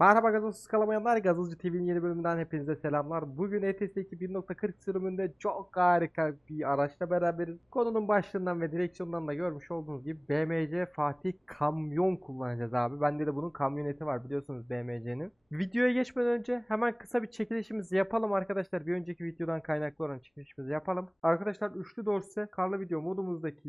Merhaba gazozsuz kalamayanlar Gazozcu TV'nin yeni bölümünden hepinize selamlar. Bugün ETS 1.40 sürümünde çok harika bir araçla beraberiz. Konunun başlığından ve direksiyondan da görmüş olduğunuz gibi BMC Fatih kamyon kullanacağız abi. Bende de bunun kamyoneti var biliyorsunuz BMC'nin. Videoya geçmeden önce hemen kısa bir çekilişimizi yapalım arkadaşlar. Bir önceki videodan kaynaklı olan çekilişimizi yapalım. Arkadaşlar üçlü dorse karlı video modumuzdaki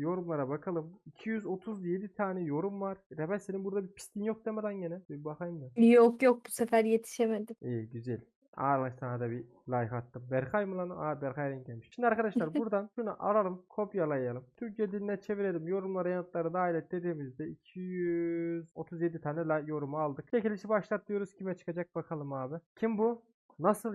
yorumlara bakalım. 237 tane yorum var. Rebel senin burada bir pistin yok demeden gene. Bir bakayım da. Yok yok bu sefer yetişemedim. İyi güzel. Ağırlaş sana da bir like attım. Berkay mı lan? Aa Berkay renk gelmiş. Şimdi arkadaşlar buradan şunu alalım, kopyalayalım. Türkçe diline çevirelim. Yorumlara yanıtları dahil et dediğimizde 237 tane like yorumu aldık. Çekilişi başlat diyoruz. Kime çıkacak bakalım abi. Kim bu? Nasıl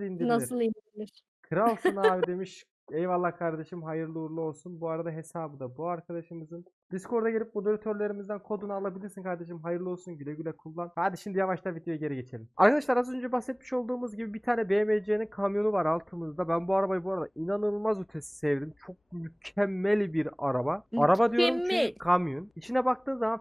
indirilir? Nasıl indirilir? Kralsın abi demiş. Eyvallah kardeşim hayırlı uğurlu olsun. Bu arada hesabı da bu arkadaşımızın. Discord'a gelip moderatörlerimizden kodunu alabilirsin kardeşim. Hayırlı olsun güle güle kullan. Hadi şimdi yavaştan videoya geri geçelim. Arkadaşlar az önce bahsetmiş olduğumuz gibi bir tane BMC'nin kamyonu var altımızda. Ben bu arabayı bu arada inanılmaz ötesi sevdim. Çok mükemmel bir araba. Araba diyorum çünkü kamyon. İçine baktığın zaman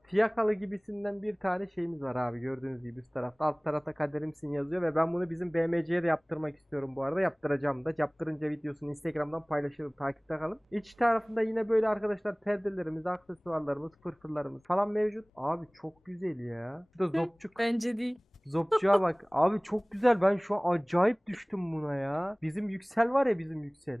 fiyakalı gibisinden bir tane şeyimiz var abi gördüğünüz gibi üst tarafta. Alt tarafta kaderimsin yazıyor ve ben bunu bizim BMC'ye de yaptırmak istiyorum bu arada. Yaptıracağım da. Yaptırınca videosunu Instagram'dan paylaşırım. Takipte kalın. İç tarafında yine böyle arkadaşlar perdelerimiz, aksesuarlarımız, fırfırlarımız falan mevcut. Abi çok güzel ya. Bu da zopçuk. Bence değil. Zopçuğa bak. Abi çok güzel. Ben şu an acayip düştüm buna ya. Bizim Yüksel var ya bizim Yüksel.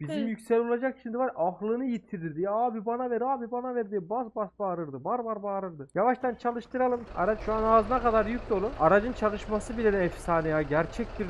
Bizim Hı. Yüksel olacak şimdi var aklını yitirirdi. Ya abi bana ver abi bana ver diye bas bas bağırırdı. Bar bar bağırırdı. Yavaştan çalıştıralım. Araç şu an ağzına kadar yük dolu. Aracın çalışması bile de efsane ya. Gerçek bir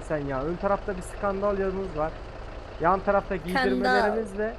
sen ya. Ön tarafta bir skandal yanımız var. Yan tarafta giydirmelerimizle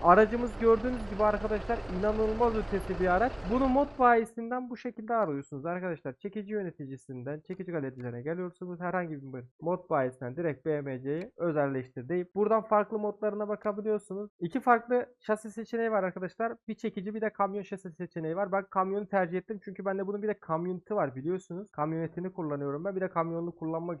Aracımız gördüğünüz gibi arkadaşlar inanılmaz ötesi bir araç. Bunu mod bayisinden bu şekilde arıyorsunuz arkadaşlar. Çekici yöneticisinden çekici galericilerine geliyorsunuz. Herhangi bir mod bayisinden direkt BMC'yi özelleştir deyip buradan farklı modlarına bakabiliyorsunuz. İki farklı şasi seçeneği var arkadaşlar. Bir çekici bir de kamyon şasi seçeneği var. Ben kamyonu tercih ettim çünkü bende bunun bir de kamyoneti var biliyorsunuz. Kamyonetini kullanıyorum ben. Bir de kamyonunu kullanmak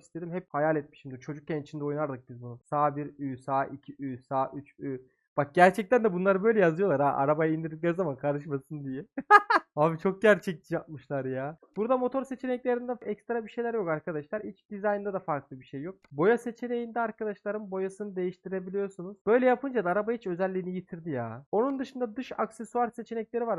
istedim. Hep hayal etmişimdir. Çocukken içinde oynardık biz bunu. Sağ 1 Ü, sağ 2 Ü, sağ 3 Ü. Bak gerçekten de bunları böyle yazıyorlar ha. Arabayı indirdikleri zaman karışmasın diye. Abi çok gerçekçi yapmışlar ya. Burada motor seçeneklerinde ekstra bir şeyler yok arkadaşlar. İç dizaynda da farklı bir şey yok. Boya seçeneğinde arkadaşlarım boyasını değiştirebiliyorsunuz. Böyle yapınca da araba hiç özelliğini yitirdi ya. Onun dışında dış aksesuar seçenekleri var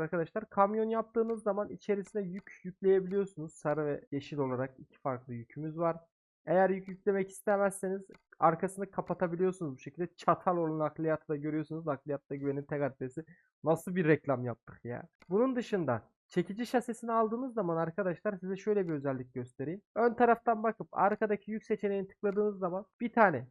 arkadaşlar. Kamyon yaptığınız zaman içerisine yük yükleyebiliyorsunuz. Sarı ve yeşil olarak iki farklı yükümüz var. Eğer yük yüklemek istemezseniz arkasını kapatabiliyorsunuz bu şekilde. Çatal olan nakliyatı görüyorsunuz. Nakliyatta güvenin tek adresi. Nasıl bir reklam yaptık ya. Bunun dışında çekici şasisini aldığınız zaman arkadaşlar size şöyle bir özellik göstereyim. Ön taraftan bakıp arkadaki yük seçeneğini tıkladığınız zaman bir tane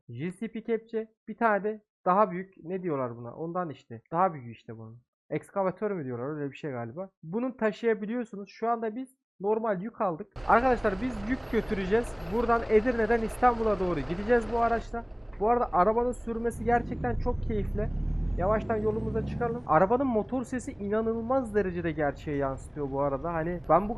GCP kepçe bir tane de daha büyük ne diyorlar buna ondan işte daha büyük işte bunun. Ekskavatör mü diyorlar öyle bir şey galiba. Bunu taşıyabiliyorsunuz. Şu anda biz normal yük aldık. Arkadaşlar biz yük götüreceğiz. Buradan Edirne'den İstanbul'a doğru gideceğiz bu araçla. Bu arada arabanın sürmesi gerçekten çok keyifli. Yavaştan yolumuza çıkalım. Arabanın motor sesi inanılmaz derecede gerçeğe yansıtıyor bu arada. Hani ben bu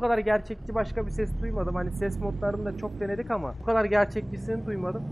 kadar gerçekçi başka bir ses duymadım. Hani ses modlarını da çok denedik ama bu kadar gerçekçisini duymadım.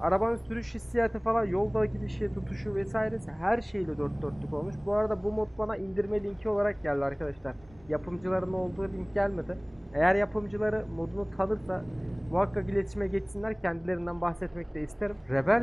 Arabanın sürüş hissiyatı falan, yolda gidişi, tutuşu vesairesi her şeyle dört dörtlük olmuş. Bu arada bu mod bana indirme linki olarak geldi arkadaşlar. Yapımcıların olduğu link gelmedi. Eğer yapımcıları modunu tanırsa muhakkak iletişime geçsinler. Kendilerinden bahsetmek de isterim. Rebel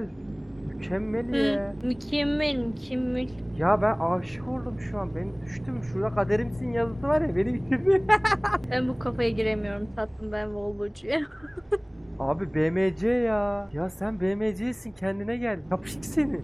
mükemmel ya. Hı, mükemmel mükemmel. Ya ben aşık oldum şu an. Ben düştüm. Şurada kaderimsin yazısı var ya beni bitirdi. Ben bu kafaya giremiyorum tatlım ben Volvo'cuyum. Abi BMC ya. Ya sen BMC'sin kendine gel. Yapışık seni.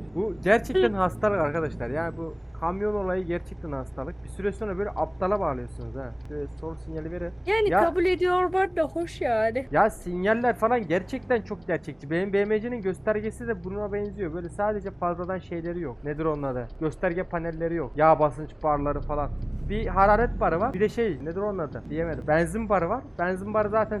Bu gerçekten hastalık arkadaşlar. Yani bu kamyon olayı gerçekten hastalık. Bir süre sonra böyle aptala bağlıyorsunuz ha. Şöyle sol sinyali verin. Yani Ya- kabul ediyor var da hoş yani. Ya sinyaller falan gerçekten çok gerçekçi. Benim BMC'nin göstergesi de buna benziyor. Böyle sadece fazladan şeyleri yok. Nedir onun adı? Gösterge panelleri yok. Yağ basınç barları falan. Bir hararet barı var. Bir de şey nedir onun adı? Diyemedim. Benzin barı var. Benzin barı zaten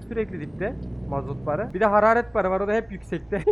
sürekli dipte. Mazot barı. Bir de hararet barı var. O da hep yüksekte.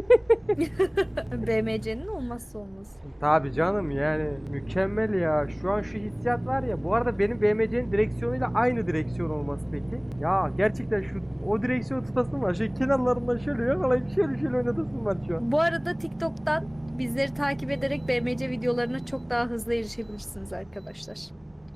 BMC'nin olmazsa olmaz. Tabi canım yani mükemmel ya. Şu an şu hissiyat var ya. Bu arada benim BMC'nin direksiyonuyla aynı direksiyon olması peki. Ya gerçekten şu o direksiyonu tutasım var. Şu kenarlarından şöyle yakalayıp şöyle şöyle oynatasım var şu an. Bu arada TikTok'tan bizleri takip ederek BMC videolarına çok daha hızlı erişebilirsiniz arkadaşlar.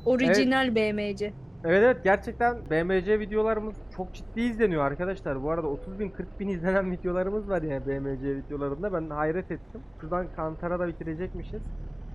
Orijinal BMC. Evet evet gerçekten BMC videolarımız çok ciddi izleniyor arkadaşlar. Bu arada 30 bin 40 bin izlenen videolarımız var yani BMC videolarında. Ben hayret ettim. Şuradan Kantar'a da bitirecekmişiz.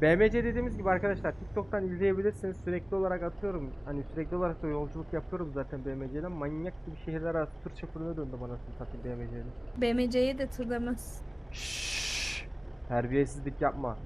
BMC dediğimiz gibi arkadaşlar TikTok'tan izleyebilirsiniz. Sürekli olarak atıyorum. Hani sürekli olarak da yolculuk yapıyorum zaten BMC'den. Manyak gibi şehirler arası tır çapuruna döndüm anasını satayım BMC'den. BMC'ye de tır demez. Şşş. Terbiyesizlik yapma.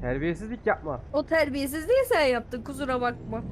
Terbiyesizlik yapma. O terbiyesizliği sen yaptın kusura bakma.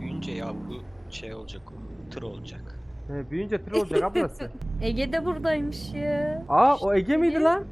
Büyünce ya bu şey olacak o. Tır olacak. Ee, büyüyünce tır olacak ablası. Ege de buradaymış ya. Aa o Ege miydi lan?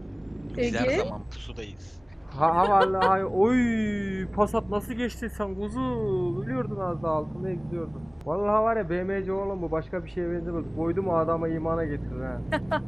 Biz her Ege? zaman pusudayız. Ha ha vallahi oy Passat nasıl geçti sen kuzu biliyordun az daha altında gidiyordun. Vallahi var ya BMC oğlum bu başka bir şeye benzemez. Koydu mu adama imana getirir ha.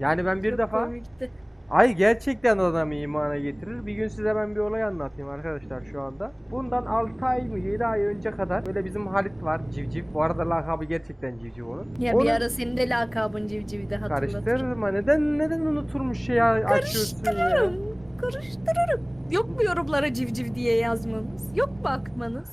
yani ben bir Çok defa komikti. Ay gerçekten adamı imana getirir. Bir gün size ben bir olay anlatayım arkadaşlar şu anda. Bundan 6 ay mı 7 ay önce kadar böyle bizim Halit var civciv. Bu arada lakabı gerçekten civciv onun. Ya Onun- bir ara senin de lakabın civcivi de hatırlatır. Karıştırma neden neden unuturmuş şey açıyorsun ya. Karıştırırım. Yok mu yorumlara civciv diye yazmanız? Yok mu akmanız?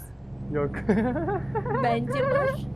Yok. Bence var.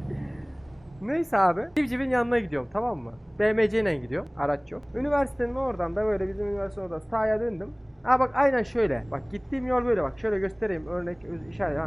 Neyse abi. Civciv'in yanına gidiyorum tamam mı? BMC ile gidiyorum. Araç yok. Üniversitenin oradan da böyle bizim üniversite oradan sahaya döndüm. Ha bak aynen şöyle. Bak gittiğim yol böyle bak. Şöyle göstereyim örnek işaret.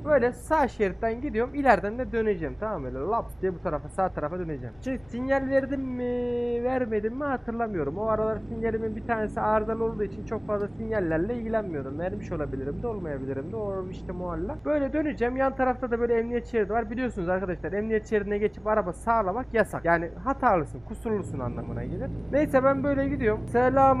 Böyle sağ şeritten gidiyorum. ileriden de döneceğim tamam? Böyle laps diye bu tarafa sağ tarafa döneceğim. Şimdi sinyal verdim mi vermedim mi hatırlamıyorum. O aralar sinyalimin bir tanesi arızalı olduğu için çok fazla sinyallerle ilgilenmiyordum. Vermiş olabilirim de olmayabilirim de o işte mualla. Böyle döneceğim. Yan tarafta da böyle emniyet şeridi var. Biliyorsunuz arkadaşlar emniyet şeridine geçip araba sağlamak yasak. Yani hatalısın, kusurlusun anlamına gelir. Neyse ben böyle gidiyorum. Selam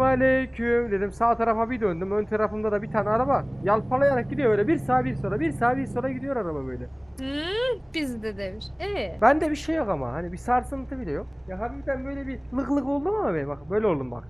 aleyküm dedim. Sağ tarafa bir döndüm. Ön tarafımda da bir tane araba yalpalayarak gidiyor öyle. Bir sağa bir sola, bir sağa bir sola gidiyor araba böyle. Hmm, bizde demiş. Ee, Bende bir şey yok ama hani bir sarsıntı bile yok. Ya hafiften böyle bir lık lık oldum ama ben bak böyle oldum bak.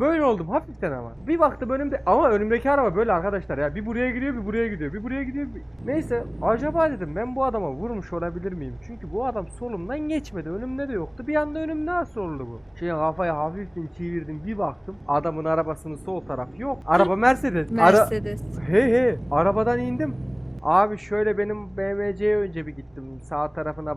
Böyle oldum hafiften ama. Bir baktım önümde ama önümdeki araba böyle arkadaşlar ya. Bir buraya gidiyor bir buraya gidiyor bir buraya gidiyor. Bir... Neyse acaba dedim ben bu adama vurmuş olabilir miyim? Çünkü bu adam solumdan geçmedi. Önümde de yoktu. Bir anda önümde nasıl oldu bu? Şey kafaya hafiften çevirdim bir baktım. Adamın arabasının sol tarafı yok. Araba Mercedes. Ara- Mercedes. He he arabadan indim. Abi şöyle benim BMC'ye önce bir gittim. Sağ tarafına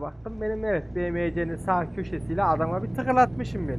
baktım. Benim evet BMC'nin sağ köşesiyle adama bir tıkılatmışım ben.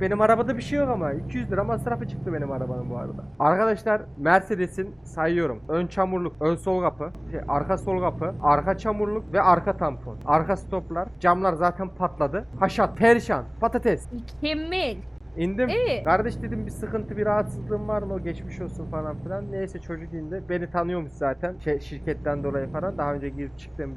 Benim arabada bir şey yok ama 200 lira masrafı çıktı benim arabanın bu arada. Arkadaşlar Mercedes'in sayıyorum. Ön çamurluk, ön sol kapı, şey, arka sol kapı, arka çamurluk ve arka tampon. Arka stoplar, camlar zaten patladı. Haşat, perişan, patates. Mükemmel. İndim. Ee? Kardeş dedim bir sıkıntı bir rahatsızlığın var mı? O geçmiş olsun falan filan. Neyse çocuk indi. Beni tanıyormuş zaten. Şey, şirketten dolayı falan. Daha önce girip çıktığım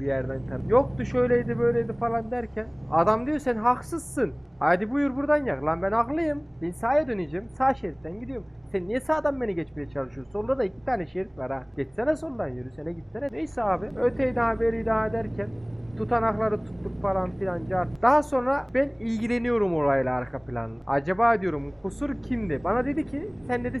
bir yerden tanı. Yoktu şöyleydi böyleydi falan derken. Adam diyor sen haksızsın. Hadi buyur buradan yak. Lan ben haklıyım. Ben sağa döneceğim. Sağ şeritten gidiyorum. Sen niye sağdan beni geçmeye çalışıyorsun? Solda da iki tane şerit var ha. Geçsene soldan yürüsene gitsene. Neyse abi. Öteyi daha beri daha derken tutanakları tuttuk falan filan. Daha sonra ben ilgileniyorum olayla arka planla. Acaba diyorum kusur kimdi? Bana dedi ki sen dedi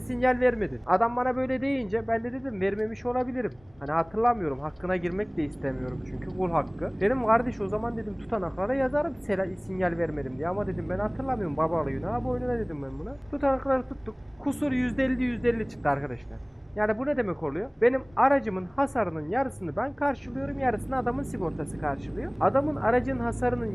sinyal vermedin. Adam bana böyle deyince ben de dedim vermemiş olabilirim. Hani hatırlamıyorum. Hakkına girmek de istemiyorum çünkü kul hakkı. Dedim kardeş o zaman dedim tutanaklara yazarım sela- sinyal vermedim diye ama dedim ben hatırlamıyorum babalı günah boynuna dedim ben buna. Tutanakları tuttuk. Kusur %50 %50 çıktı arkadaşlar. Yani bu ne demek oluyor? Benim aracımın hasarının yarısını ben karşılıyorum, yarısını adamın sigortası karşılıyor. Adamın aracın hasarının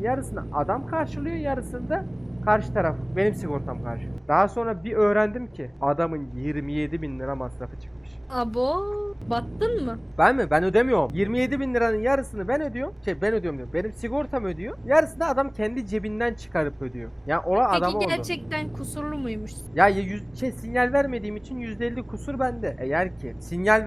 yarısını adam karşılıyor, yarısını da karşı taraf benim sigortam karşılıyor. Daha sonra bir öğrendim ki adamın 27 bin lira masrafı çıkmış. Abo battın mı? Ben mi? Ben ödemiyorum. 27 bin liranın yarısını ben ödüyorum. Şey ben ödüyorum diyorum. Benim sigortam ödüyor. Yarısını adam kendi cebinden çıkarıp ödüyor. Yani ola adam Peki oldu. gerçekten kusurlu muymuş? Ya ya yüz, şey sinyal vermediğim için %50 kusur bende. Eğer ki sinyal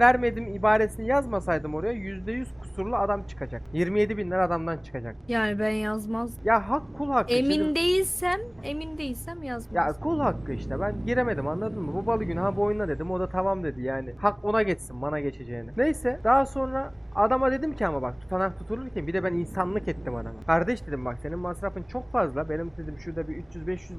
vermedim ibaresini yazmasaydım oraya %100 kusurlu adam çıkacak. 27 bin lira adamdan çıkacak. Yani ben yazmaz. Ya hak kul hakkı. Emin Şimdi- değilsem, emin değilsem yazmaz. Ya kul hakkı işte ben giremedim anladın mı? Bu balı günah boynuna dedim o da tamam dedi yani. Hak ona geçsin bana geçeceğini. Neyse daha sonra adama dedim ki ama bak tutanak tutulurken bir de ben insanlık ettim adama. Kardeş dedim bak senin masrafın çok fazla. Benim dedim şurada bir 300-500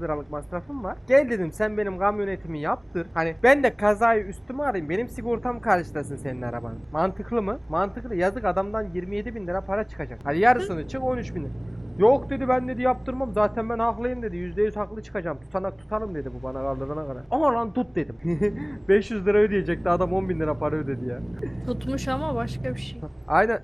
liralık masrafım var. Gel dedim sen benim kamyonetimi yaptır. Hani ben de kazayı üstüme arayayım. Benim sigortam karşılasın senin araban. Mantıklı mı? Mantıklı. Yazık adamdan 27 bin lira para çıkacak. Hani yarısını çık 13 bin lira. Yok dedi ben dedi yaptırmam. Zaten ben haklıyım dedi. %100 haklı çıkacağım. Tutanak tutarım dedi bu bana kaldırana kadar. Ama lan tut dedim. 500 lira ödeyecekti adam 10 bin lira para ödedi ya. Tutmuş ama başka bir şey. Aynen.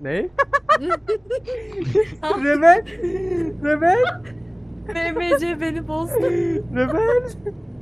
Ne? Rebel. Rebel. BMC beni bozdu. Rebel.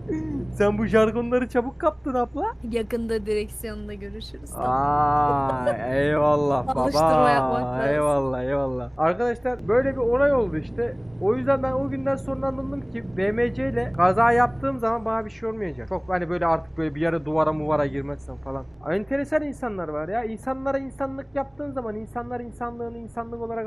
Sen bu jargonları çabuk kaptın abla. Yakında direksiyonda görüşürüz. Aa, eyvallah baba. Alıştırma yapmak lazım. Eyvallah eyvallah. Arkadaşlar böyle bir olay oldu işte. O yüzden ben o günden sonra anladım ki BMC ile kaza yaptığım zaman bana bir şey olmayacak. Çok hani böyle artık böyle bir yere duvara muvara girmezsen falan. Enteresan insanlar var ya. İnsanlara insanlık yaptığın zaman insanlar insanlığını insanlık olarak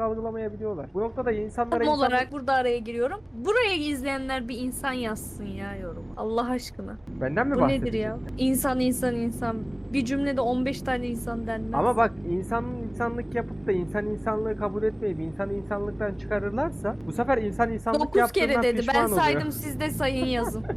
algılamayabiliyorlar. Bu noktada insanlara Tam insanlık... olarak burada araya giriyorum. Buraya izleyenler bir insan yazsın ya yorum. Allah aşkına. Benden mi Bu nedir ya? İnsan insan insan. Bir cümlede 15 tane insan denmez. Ama bak insan insanlık yapıp da insan insanlığı kabul etmeyip insanı insanlıktan çıkarırlarsa bu sefer insan insanlık 9 yaptığından kere dedi. pişman Ben oluyor. saydım siz de sayın yazın.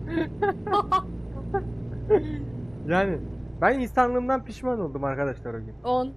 Yani ben insanlığımdan pişman oldum arkadaşlar o gün. 10.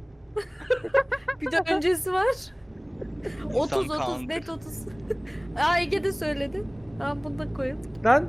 bir de öncesi var. 30 İnsan 30 kandır. net 30. Aa Ege de söyledi. Tamam bunu da koyun. Lan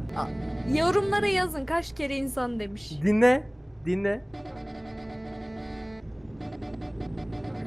Yorumlara yazın kaç kere insan demiş. dinle. Dinle.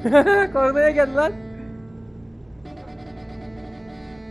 Kornaya gel lan.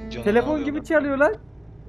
Canını Telefon gibi çalıyor lan.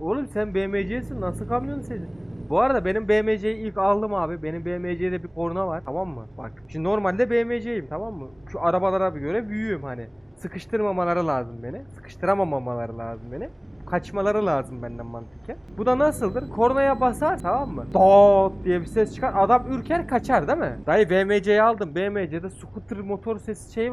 Oğlum sen BMC'sin nasıl kamyon senin? Bu arada benim BMC'yi ilk aldım abi. Benim BMC'de bir korna var tamam mı? Bak şimdi normalde BMC'yim tamam mı? Şu arabalara göre büyüğüm hani. Sıkıştırmamaları lazım beni. Sıkıştıramamaları lazım beni. Kaçmaları lazım benden mantıken. Bu da nasıldır? Kornaya basar tamam mı? Dot diye bir ses çıkar. Adam ürker kaçar değil mi? Dayı BMC'yi aldım. BMC'de scooter motor sesi şey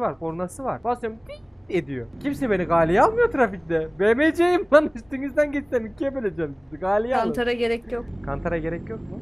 var. Kornası var. Basıyorum ping ediyor. Kimse beni galiye almıyor trafikte. BMC'yim lan üstünüzden geçsem ikiye böleceğim sizi. Galiye alın. Kantara gerek yok. Kantara gerek yok mu?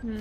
Hmm.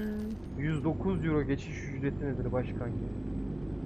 109 euro geçiş ücreti nedir başkan?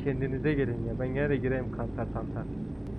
Kendinize gelin ya. Ben gene de gireyim kantar kantar.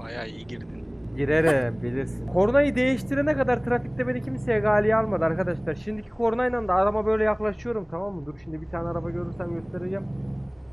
Bayağı iyi girdin. Girerim bilirsin. Kornayı değiştirene kadar trafikte beni kimseye galiye almadı arkadaşlar. Şimdiki kornayla da arama böyle yaklaşıyorum tamam mı? Dur şimdi bir tane araba görürsem göstereceğim.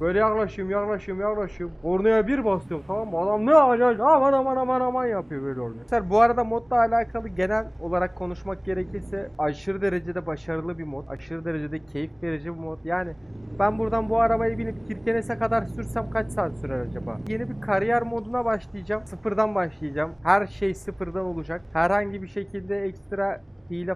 Böyle yaklaşıyorum yaklaşıyorum yaklaşıyorum. Kornaya bir basıyorum tamam mı? Adam ne acayip aman aman aman aman yapıyor böyle oluyor. Arkadaşlar bu arada modla alakalı genel olarak konuşmak gerekirse aşırı derecede başarılı bir mod. Aşırı derecede keyif verici bir mod. Yani ben buradan bu arabayı binip Kirkenes'e kadar sürsem kaç saat sürer acaba? Yeni bir kariyer moduna başlayacağım. Sıfırdan başlayacağım. Her şey sıfırdan olacak. Herhangi bir şekilde ekstra hile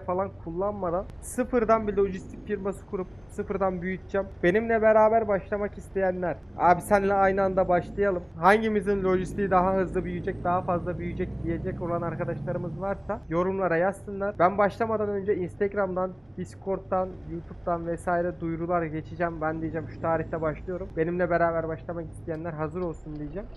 falan kullanmadan sıfırdan bir lojistik firması kurup sıfırdan büyüteceğim. Benimle beraber başlamak isteyenler. Abi senle aynı anda başlayalım. Hangimizin lojistiği daha hızlı büyüyecek, daha fazla büyüyecek diyecek olan arkadaşlarımız varsa yorumlara yazsınlar. Ben başlamadan önce Instagram'dan, Discord'dan, YouTube'dan vesaire duyurular geçeceğim. Ben diyeceğim şu tarihte başlıyorum. Benimle beraber başlamak isteyenler hazır olsun diyeceğim.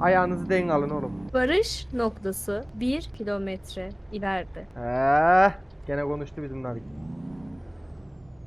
Ayağınızı denk alın oğlum. Varış noktası 1 kilometre ileride. Eh, gene konuştu bizim Navik.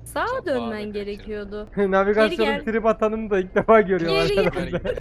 Sağa Sağa dönmen gerekiyordu. Navigasyonun gel. trip atanını da ilk defa görüyorum Geri gel.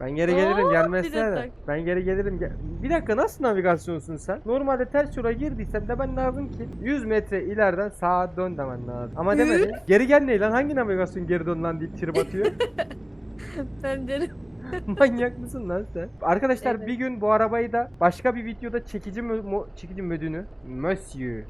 Ben geri Oo, gelirim bir de gelmezse. Ben geri gelirim. Gel- Bir dakika nasıl navigasyonsun sen? Normalde ters yola girdiysem de ben lazım ki 100 metre ileriden sağa dön demen lazım. Ama demedi. Geri gel ne lan? Hangi navigasyon geri dön lan deyip trip atıyor? ben derim. Manyak mısın lan sen? Arkadaşlar Evet. bir gün bu arabayı da başka bir videoda çekici mö- mo- çekici modunu Monsieur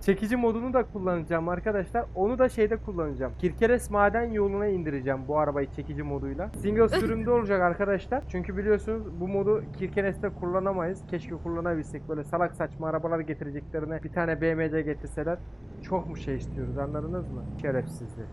Çekici modunu da kullanacağım arkadaşlar. Onu da şeyde kullanacağım. Kirkeres maden yoluna indireceğim bu arabayı çekici moduyla. Single sürümde olacak arkadaşlar. Çünkü biliyorsunuz bu modu Kirkenes'te kullanamayız. Keşke kullanabilsek. Böyle salak saçma arabalar getireceklerine bir tane BMC getirseler. Çok mu şey istiyoruz anladınız mı? Şerefsizler.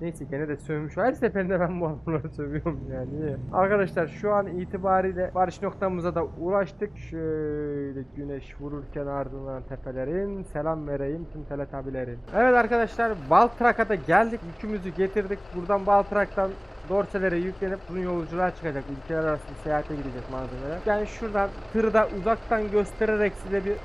Neyse gene de sövmüş. Her seferinde ben bu adamları sövüyorum yani. Arkadaşlar şu an itibariyle varış noktamıza da ulaştık. Şöyle güneş vururken ardından tepelerin selam vereyim tüm teletabilerin. Evet arkadaşlar Baltrak'a da geldik. Yükümüzü getirdik. Buradan Baltrak'tan Dorselere yüklenip uzun yolculuğa çıkacak. Ülkeler arası seyahate gidecek malzemeler. Yani şuradan tırda uzaktan göstererek size bir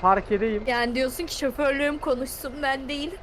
park edeyim. Yani diyorsun ki şoförlüğüm konuşsun ben değil.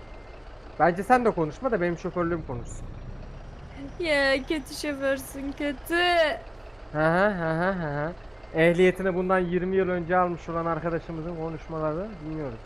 Bence sen de konuşma da benim şoförlüğüm konuşsun. Ya kötü şoförsün kötü. Hı hı hı hı. Ehliyetini bundan 20 yıl önce almış olan arkadaşımızın konuşmaları dinliyoruz.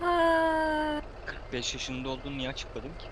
Ha. 45 yaşında olduğunu niye açıkladın ki?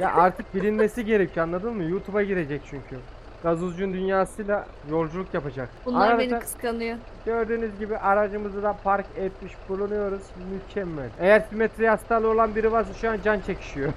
Ya artık bilinmesi gerekiyor anladın mı? YouTube'a girecek çünkü. Gazozcunun dünyasıyla yolculuk yapacak. Bunlar Arada beni kıskanıyor. Gördüğünüz gibi aracımızı da park etmiş bulunuyoruz. Mükemmel. Eğer simetri hastalığı olan biri varsa şu an can çekişiyor.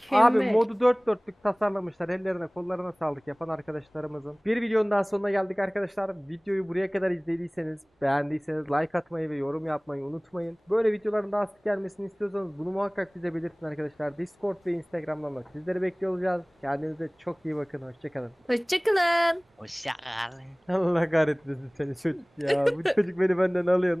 Abi modu dört dörtlük tasarlamışlar. Ellerine kollarına sağlık yapan arkadaşlarımızın. Bir videonun daha sonuna geldik arkadaşlar. Videoyu buraya kadar izlediyseniz, beğendiyseniz like atmayı ve yorum yapmayı unutmayın. Böyle videoların daha sık gelmesini istiyorsanız bunu muhakkak bize belirtin arkadaşlar. Discord ve Instagram'dan da sizleri bekliyor olacağız. Kendinize çok iyi bakın. Hoşçakalın. Hoşçakalın. Hoşçakalın. Allah kahretmesin seni çocuk ya. Bu çocuk beni benden alıyor.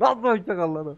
Nasıl hoşçakal lan o?